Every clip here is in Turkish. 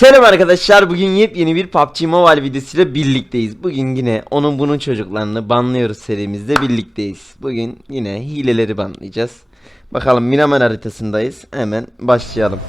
Selam arkadaşlar bugün yepyeni bir PUBG Mobile videosuyla birlikteyiz. Bugün yine onun bunun çocuklarını banlıyoruz serimizde birlikteyiz. Bugün yine hileleri banlayacağız. Bakalım Miraman haritasındayız. Hemen başlayalım.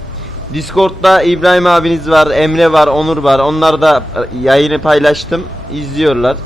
Discord'da İbrahim abiniz var, Emre var, Onur var. Onlar da yayını paylaştım. izliyorlar.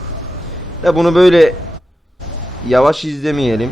Da bunu böyle yavaş izlemeyelim.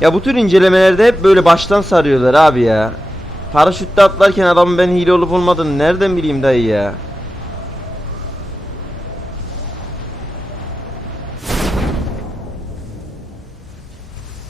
Ya bu tür incelemelerde hep böyle baştan sarıyorlar abi ya. Paraşütle atlarken adamın ben hile olup olmadığını nereden bileyim dayı ya.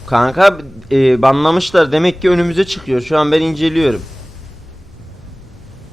Kanka e, banlamışlar demek ki önümüze çıkıyor. Şu an ben inceliyorum.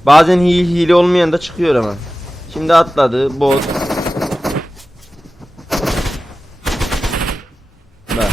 Bazen hile, hile olmayan da çıkıyor ama. Şimdi atladı bot. Bak.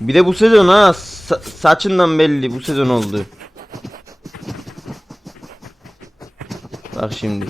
Bir de bu sezon ha sa- saçından belli bu sezon oldu. Bak şimdi.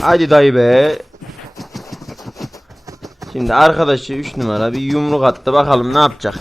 Hadi dayı be. Şimdi arkadaşı 3 numara bir yumruk attı bakalım ne yapacak.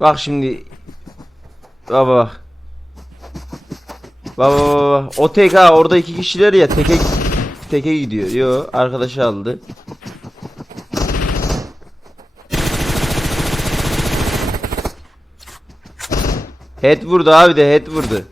Bak şimdi. Baba bak. Baba baba. O tek ha orada iki kişiler ya teke teke gidiyor. Yo arkadaşı aldı. Head vurdu abi de head vurdu.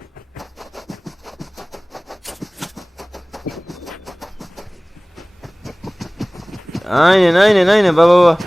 Aynen aynen aynen baba baba.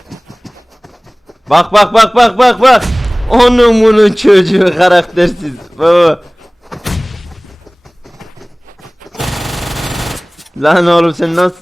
Bak bak bak bak bak bak. Onun bunun çocuğu karaktersiz. Baba. Lan oğlum sen nasıl?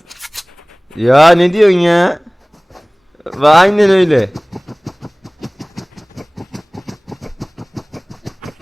Ya ne diyorsun ya? Va aynen öyle.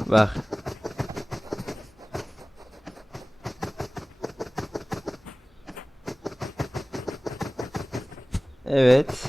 Bak. Evet.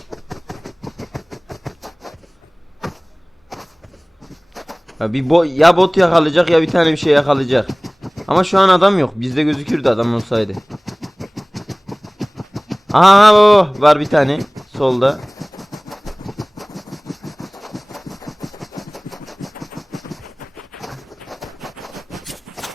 Ya bir bo ya bot yakalayacak ya bir tane bir şey yakalayacak. Ama şu an adam yok. Bizde gözükürdü adam olsaydı. Aha baba var bir tane solda.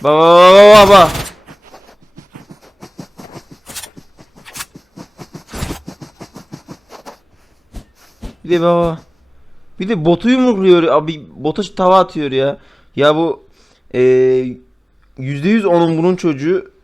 Baba baba baba. Bir de baba. Bir de botu yumrukluyor abi bota tava atıyor ya. Ya bu eee %100 onun bunun çocuğu.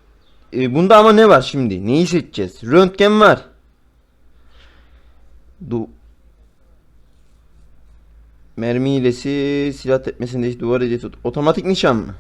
E, bunda ama ne var şimdi? Neyi seçeceğiz? Röntgen var. Du Mermi hilesi, silah tepmesinde hiç duvar edeti tut. Otomatik nişan mı?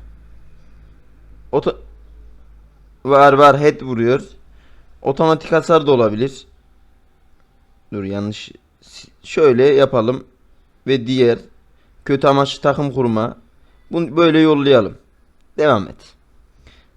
Oto var var head vuruyor. Otomatik hasar da olabilir. Dur yanlış. Şöyle yapalım. Ve diğer kötü amaçlı takım kurma. Bunu böyle yollayalım. Devam et.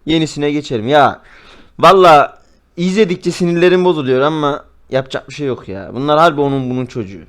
Yenisine geçelim. Ya valla izledikçe sinirlerim bozuluyor ama yapacak bir şey yok ya. Bunlar harbi onun bunun çocuğu.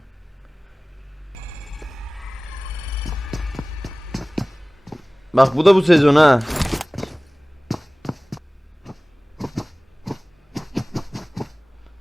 Bak bu da bu sezon ha.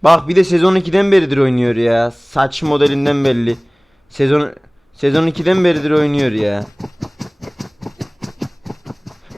Bak bir de sezon 2'den beridir oynuyor ya. Saç modelinden belli. Sezon sezon 2'den beridir oynuyor ya.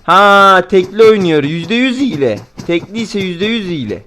Ha tekli oynuyor. %100 hile. Tekli ise %100 hile.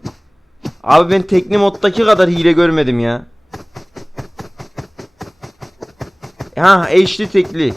Abi ben tekli moddaki kadar hile görmedim ya. Ha eşli tekli.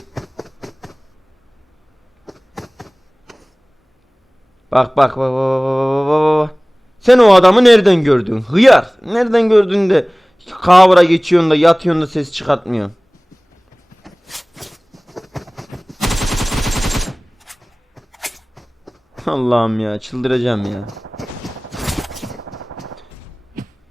Bak bak bak bak bak bak bak bak. Sen o adamı nereden gördün? Hıyar. Nereden gördün de kavra geçiyorsun da yatıyorsun da ses çıkartmıyorsun. Allah'ım ya çıldıracağım ya.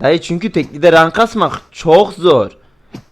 Dayı çünkü teklide rank asmak çok zor.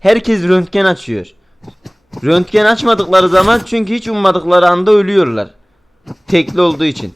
Herkes röntgen açıyor. Röntgen açmadıkları zaman çünkü hiç ummadıkları anda ölüyorlar. Tekli olduğu için.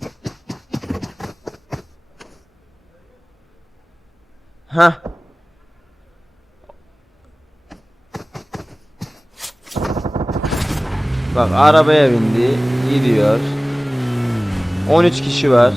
Ha. Bak arabaya bindi. Gidiyor. 13 kişi var.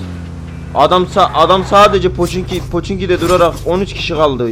Adam sa adam sadece Poçinki Poçinki'de durarak 13 kişi kaldı.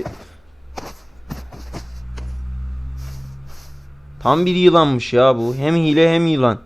Tam bir yılanmış ya bu. Hem hile hem yılan.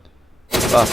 Bak.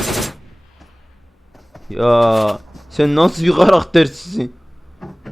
Ya sen nasıl bir karaktersin?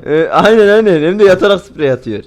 Ee, aynen aynen hem de yatarak sprey atıyor.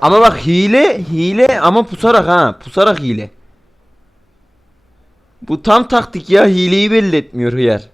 Ama bak hile hile ama pusarak ha pusarak hile. Bu tam taktik ya hileyi belli etmiyor hıyar.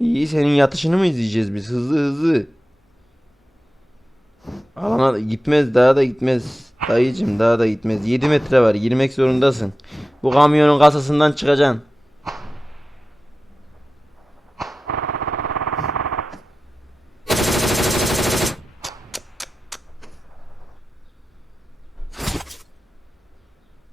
İyi senin yatışını mı izleyeceğiz biz hızlı hızlı. Alana gitmez daha da gitmez. Dayıcım daha da gitmez. 7 metre var girmek zorundasın. Bu kamyonun kasasından çıkacaksın.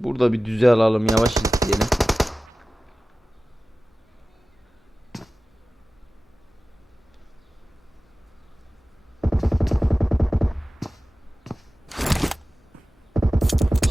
Burada bir düze alalım yavaş isteyelim.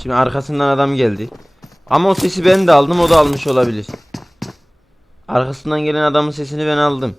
Şimdi arkasından adam geldi. Ama o sesi ben de aldım o da almış olabilir. Arkasından gelen adamın sesini ben aldım.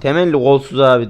Temelli golsuz abi.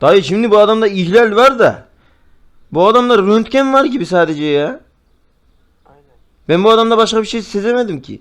Dayı şimdi bu adamda ihlal var da. Bu adamda röntgen var gibi sadece ya. Aynen. Ben bu adamda başka bir şey sezemedim ki.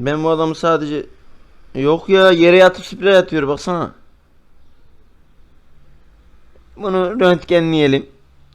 Ben bu adamı sadece yok ya yere yatıp sprey atıyor baksana. Bunu röntgenleyelim.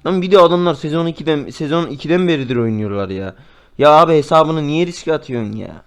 Lan bir de adamlar sezon 2'den sezon 2'den beridir oynuyorlar ya. Ya abi hesabını niye riske atıyorsun ya?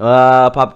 Aa, pub,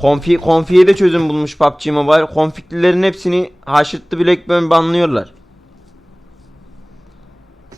konfi, konfiye de çözüm bulmuş PUBG Mobile. Konfiklilerin hepsini haşırttı Blackburn banlıyorlar.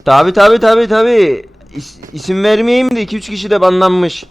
Tabi tabi tabi tabi. İs, isim vermeyeyim de 2-3 kişi de banlanmış.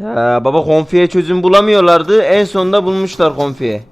Ya baba konfiye çözüm bulamıyorlardı. En sonunda bulmuşlar konfiye.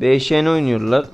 BŞN oynuyorlar.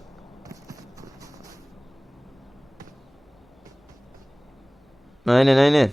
Aynen aynen.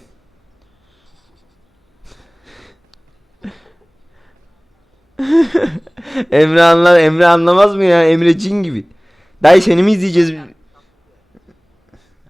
Emre anlar Emre anlamaz mı ya? Emre cin gibi. Dayı seni mi izleyeceğiz?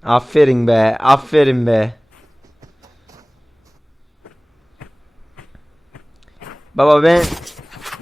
Aferin be. Aferin be. Baba ben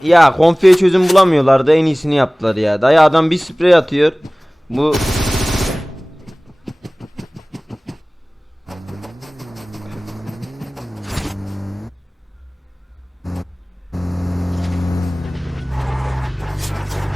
ya konfiye çözüm bulamıyorlardı en iyisini yaptılar ya. Dayı adam bir sprey atıyor. Bu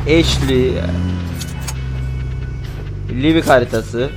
Eşli. Livik haritası.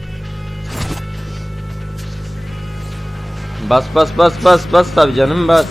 Bas bas bas bas bas tabi canım bas.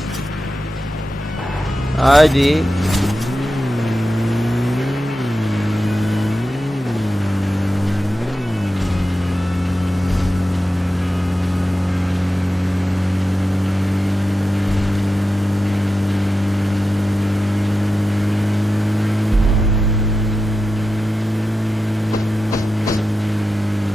Haydi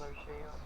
Bunda bir şey yok.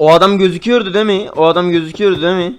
O adam gözüküyordu değil mi? O adam gözüküyordu değil mi?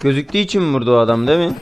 Gözüktüğü için mi vurdu o adam değil mi?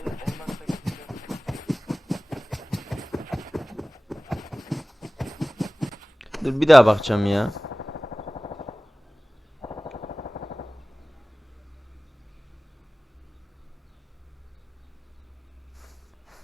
Dur bir daha bakacağım ya.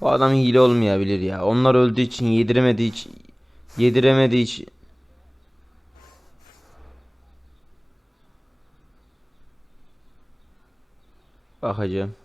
Bu adam hile olmayabilir ya. Onlar öldüğü için yediremediği için yediremediği için Bakacağım.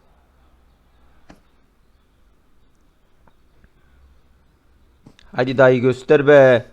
Hadi dayı göster be.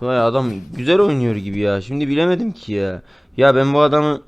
Vay adam güzel oynuyor gibi ya. Şimdi bilemedim ki ya. Ya ben bu adamı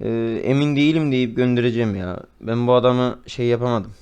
Ee, emin değilim deyip göndereceğim ya. Ben bu adamı şey yapamadım.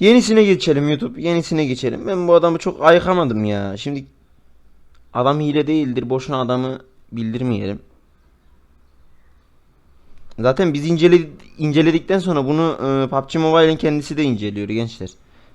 Yenisine geçelim YouTube. Yenisine geçelim. Ben bu adamı çok ayıkamadım ya. Şimdi adam hile değildir. Boşuna adamı bildirmeyelim. Zaten biz incele, inceledikten sonra bunu e, PUBG Mobile'in kendisi de inceliyor gençler.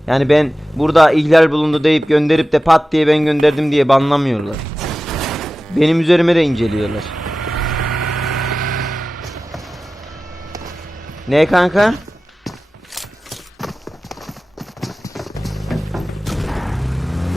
Yani ben burada ihlal bulundu deyip gönderip de pat diye ben gönderdim diye banlamıyorlar. Benim üzerime de inceliyorlar. Ne kanka?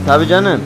Tabii canım.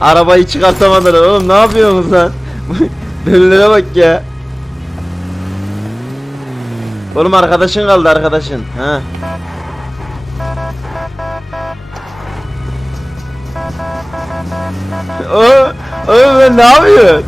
Arabayı çıkartamadılar oğlum ne yapıyorsunuz lan? Böylelere bak ya. Oğlum arkadaşın kaldı arkadaşın. Ha. O, oğlum ben ne yapıyorsun?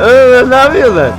Oğlum ben ne yapıyorlar?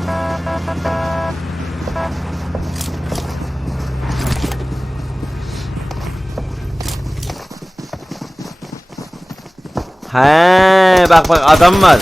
He bak bak adam var.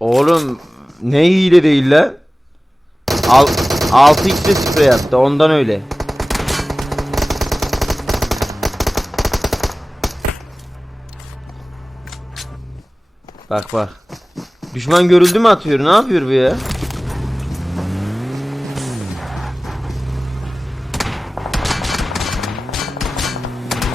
Oğlum ne hile değil lan. Al 6x'de sprey attı ondan öyle. Bak bak. Düşman görüldü mü atıyor? Ne yapıyor bu ya?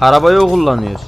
Arabayı o kullanıyor.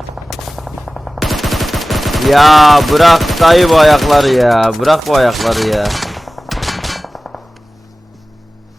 Ya bırak dayı bu ayakları ya. Bırak bu ayakları ya.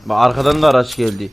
Bak arkadan da araç geldi.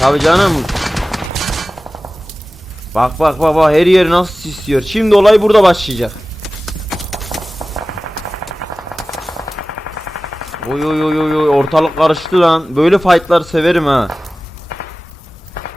Tabii canım. Bak bak bak bak her yeri nasıl sisliyor. Şimdi olay burada başlayacak. Oy oy oy oy ortalık karıştı lan. Böyle fightlar severim ha.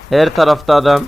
Her tarafta adam.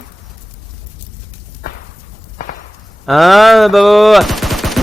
Aa baba baba.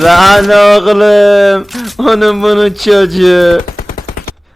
Lan oğlum. Onun bunun çocuğu.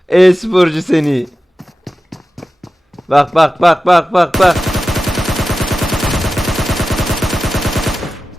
E-sporcu seni. Bak bak bak bak bak bak.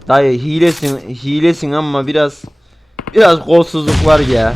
Dayı hilesin hilesin ama biraz biraz kolsuzluk var ya.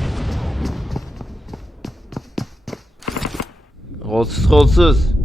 Kolsuz kolsuz.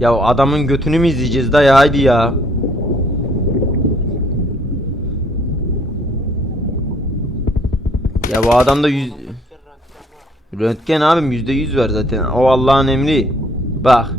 Ya adamın götünü mü izleyeceğiz dayı haydi ya. Ya bu adamda yüz... Röntgen abim yüzde yüz var zaten. O Allah'ın emri. Bak.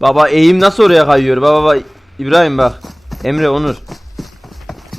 Baba eğim nasıl oraya kayıyor? Baba baba İbrahim bak. Emre Onur.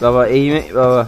Baba eğimi baba.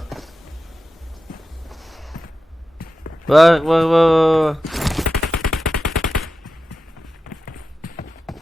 Bak bak bak bak.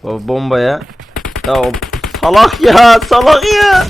Baba bombaya. Ya o- salak ya salak ya.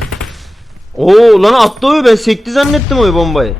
Oo lan attı o ben sekti zannettim o bombayı.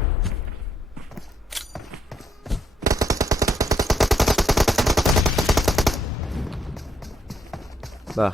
Bak.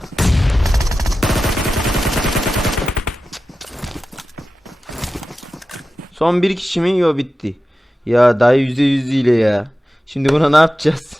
Son bir kişi mi? Yo bitti. Ya dayı yüzde yüz ile ya. Şimdi buna ne yapacağız?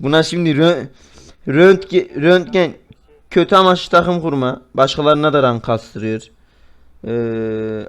Buna şimdi röntgen, röntgen kötü amaçlı takım kurma. Başkalarına da rank kastırıyor. Ee,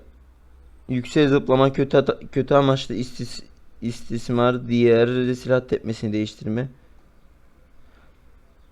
yüksek zıplama kötü kötü amaçlı istis istismar diğer silah tepmesini değiştirme.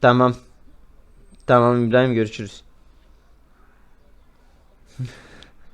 Tamam. Tamam İbrahim görüşürüz.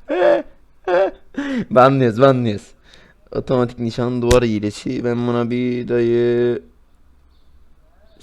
banlıyoruz banlıyoruz. Otomatik nişan duvar hilesi. Ben buna bir dayı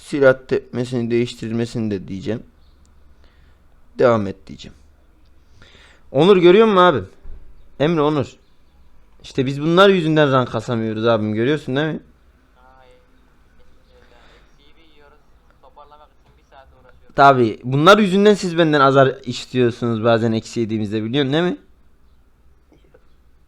silah tepmesini değiştirmesini de diyeceğim. Devam et diyeceğim. Onur görüyor musun abim? Emre Onur. İşte biz bunlar yüzünden rank kasamıyoruz abim görüyorsun değil mi? Tabi bunlar yüzünden siz benden azar işitiyorsunuz bazen eksi yediğimizde biliyorsun değil mi?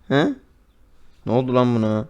He? Ne oldu lan buna?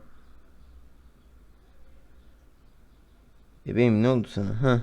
Bebeğim ne oldu sana? Ha?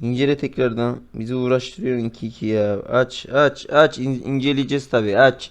İncele tekrardan. Bizi uğraştırıyorsun ki ki ya. Aç aç aç İn- inceleyeceğiz tabi aç.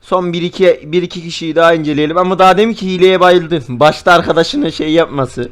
Son 1 2 1 2 kişiyi daha inceleyelim ama daha demin ki hileye bayıldı. Başta arkadaşının şey yapması.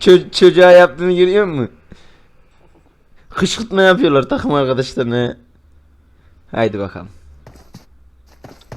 Çö- çocuğa yaptığını görüyor musun? Kışkırtma yapıyorlar takım arkadaşlarına. Haydi bakalım.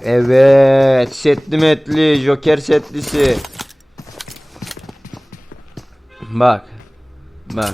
Evet, setli metli, Joker setlisi. Bak. Bak.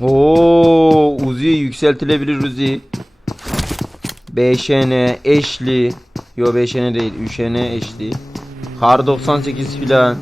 Oo, Uzi yükseltilebilir Uzi. BŞN, eşli. Yo BŞN değil, üşN eşli. Kar 98 filan.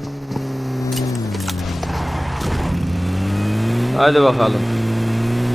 Hadi bakalım.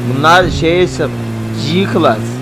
Bunlar şey hesap. G class.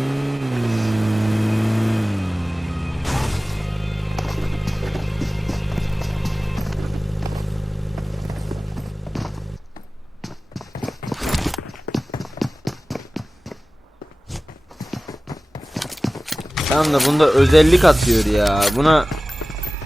Tamam da bunda özellik atıyor ya. Buna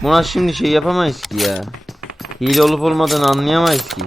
buna şimdi şey yapamayız ki ya. Hile olup olmadığını anlayamayız ki.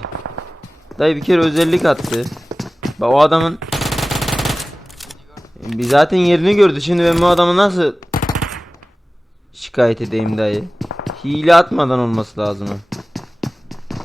Dayı bir kere özellik attı. Bak o adamın bir zaten yerini gördü. Şimdi ben bu adamı nasıl şikayet edeyim dayı? Hile atmadan olması lazım.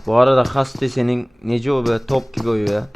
Bu arada kaste senin nece o be top gibi oyuyor ya.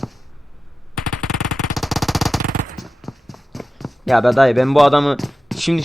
Ya be dayı ben bu adamı şimdi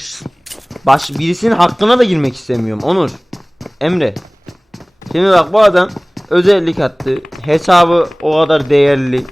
baş birisinin hakkına da girmek istemiyorum Onur. Emre. Şimdi bak bu adam özellik attı. Hesabı o kadar değerli.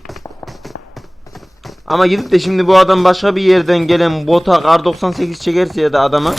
Ama gidip de şimdi bu adam başka bir yerden gelen bota kar 98 çekerse ya da adama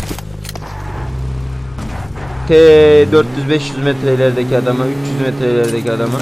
T 400-500 metrelerdeki adama 300 metrelerdeki adama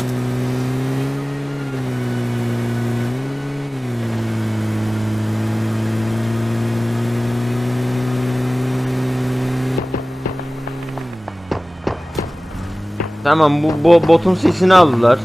Tamam bu, bu botun sesini aldılar.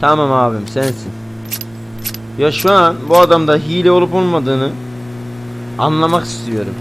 Tamam abim sensin. Ya şu an bu adamda hile olup olmadığını anlamak istiyorum.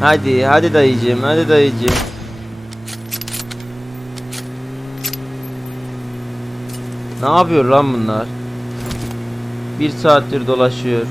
Hadi hadi dayıcığım hadi dayıcığım. Ne yapıyor lan bunlar? Bir saattir dolaşıyor.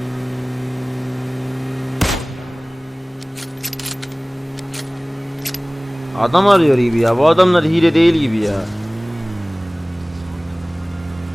Adam arıyor gibi ya. Bu adamlar hile değil gibi ya.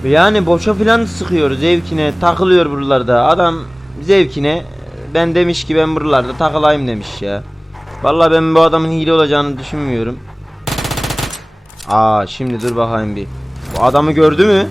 Yani boşa filan sıkıyor zevkine takılıyor buralarda. Adam zevkine ben demiş ki ben buralarda takılayım demiş ya. Vallahi ben bu adamın hile olacağını düşünmüyorum. Aa şimdi dur bakayım bir. Bu adamı gördü mü?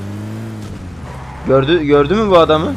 Gördü gördü mü bu adamı?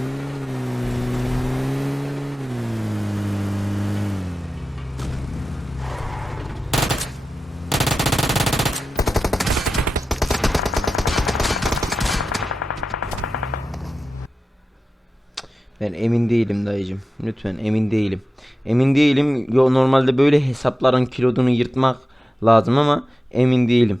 Ben emin değilim dayıcım. Lütfen emin değilim. Emin değilim. Yo normalde böyle hesapların kilodunu yırtmak lazım ama emin değilim.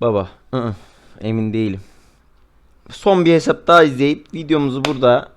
Baba, ı-ı, emin değilim. Son bir hesap daha izleyip videomuzu burada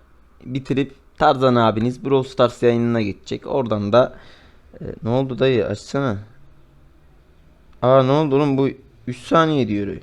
bitirip Tarzan abiniz Brawl Stars yayınına geçecek. Oradan da e, ne oldu dayı açsana. Aa ne oldu oğlum bu 3 saniye diyor.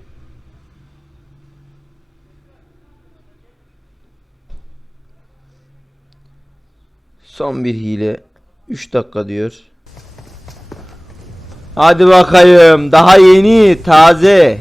Son bir hile. 3 dakika diyor. Hadi bakayım. Daha yeni, taze.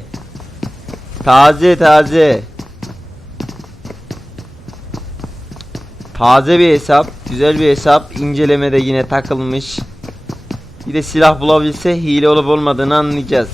Taze taze. Taze bir hesap, güzel bir hesap. İncelemede yine takılmış. Bir de silah bulabilse hile olup olmadığını anlayacağız.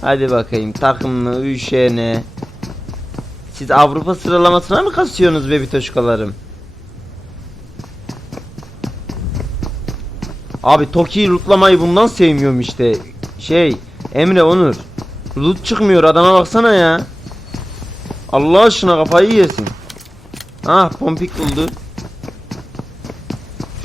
Hadi bakayım takımlı üşene. Siz Avrupa sıralamasına mı kasıyorsunuz be Abi Toki'yi lootlamayı bundan sevmiyorum işte. Şey Emre Onur. Loot çıkmıyor adama baksana ya. Allah aşkına kafayı yesin. Ah pompik buldu.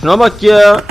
Şuna bak ya.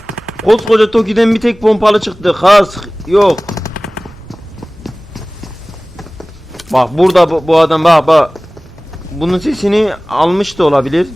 Koskoca Toki'den bir tek pompalı çıktı. Kask yok. Bak burada bu, bu adam bak bak. Bunun sesini almış da olabilir.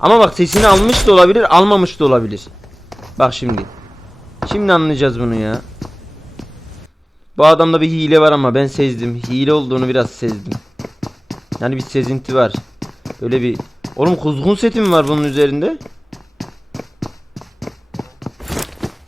Ama bak sesini almış da olabilir, almamış da olabilir. Bak şimdi. Şimdi anlayacağız bunu ya. Bu adamda bir hile var ama ben sezdim. Hile olduğunu biraz sezdim. Yani bir sezinti var. Böyle bir... Oğlum kuzgun seti mi var bunun üzerinde?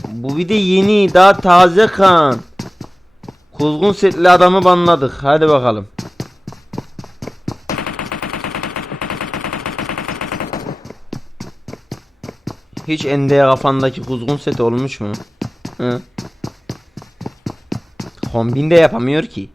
Bu bir de yeni, daha taze kan. Kuzgun setli adamı banladık. Hadi bakalım. Hiç endeye kafandaki kuzgun seti olmuş mu? Hı? Kombin yapamıyor ki.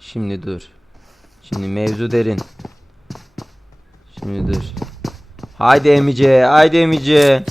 Şimdi dur. Şimdi mevzu derin. Şimdi dur. Haydi emice, haydi emice.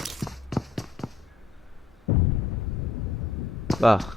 Bak.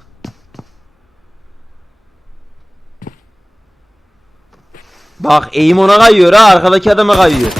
Bak eğim ona kayıyor ha arkadaki adama kayıyor.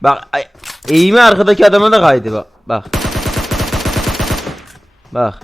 Bak eğimi arkadaki adama da kaydı bak. Bak. Bak.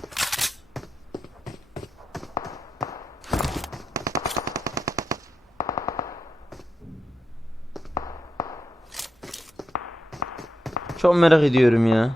Çok merak ediyorum ya.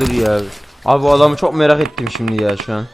Dur ya. Abi bu adamı çok merak ettim şimdi ya şu an.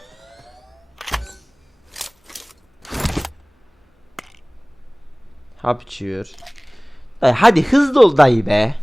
Hap içiyor. Dayı hadi hızlı ol dayı be.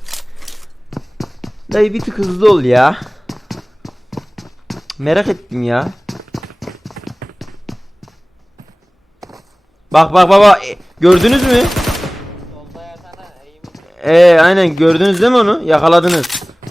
Dayı bir tık hızlı ol ya. Merak ettim ya. Bak bak baba gördünüz mü? Solda yatana eğimin. Ee aynen gördünüz değil mi onu? Yakaladınız.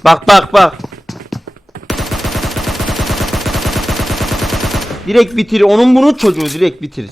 Bak bak bak. Direkt bitir. Onun bunun çocuğu direkt bitir.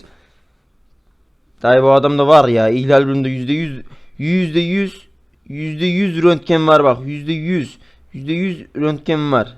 Dayı bu adamda var ya. İhlal bölümünde yüzde yüz yüzde yüz yüzde yüz röntgen var bak. Yüzde yüz yüzde yüz röntgen var.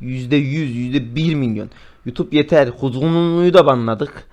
Yüzde yüz yüzde bir milyon. YouTube yeter. Kuzgunluğu da banladık.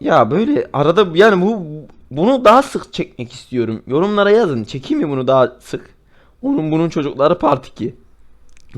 Ya böyle arada yani bu bunu daha sık çekmek istiyorum. Yorumlara yazın. Çekeyim mi bunu daha sık? Onun bunun çocukları part 2.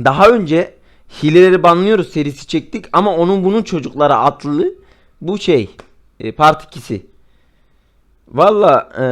Daha önce hileleri banlıyoruz serisi çektik ama onun bunun çocukları adlı bu şey e, part 2'si. Valla e,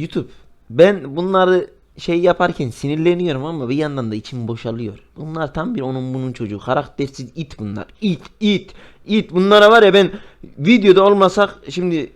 YouTube ben bunları şey yaparken sinirleniyorum ama bir yandan da içim boşalıyor. Bunlar tam bir onun bunun çocuğu. Karaktersiz it bunlar. It, it, it. Bunlara var ya ben videoda olmasak şimdi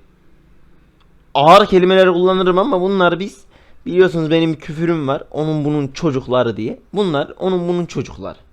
ağır kelimeler kullanırım ama bunlar biz biliyorsunuz benim küfürüm var. Onun bunun çocukları diye. Bunlar onun bunun çocukları.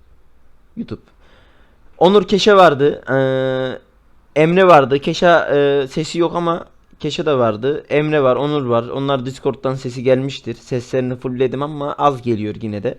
YouTube. Onur Keşe vardı. Ee, Emre vardı. Keşe e, sesi yok ama Keşe de vardı. Emre var, Onur var. Onlar Discord'dan sesi gelmiştir. Seslerini fullledim ama az geliyor yine de.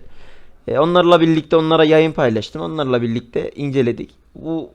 E, onlarla birlikte onlara yayın paylaştım. Onlarla birlikte inceledik. Bu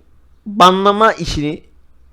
banlama işini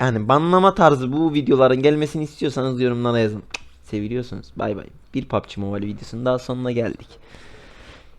yani banlama tarzı bu videoların gelmesini istiyorsanız yorumlara yazın. Seviliyorsunuz. Bay bay. Bir PUBG Mobile videosunun daha sonuna geldik.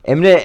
Emre,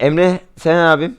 Emre sen abim.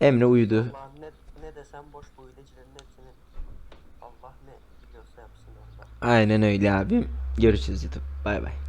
Emre uyudu. Allah ne, ne desem boş bu hilecilerin hepsini. Allah ne biliyorsa yapsın orada. Aynen öyle abim. Görüşürüz YouTube. Bay bay.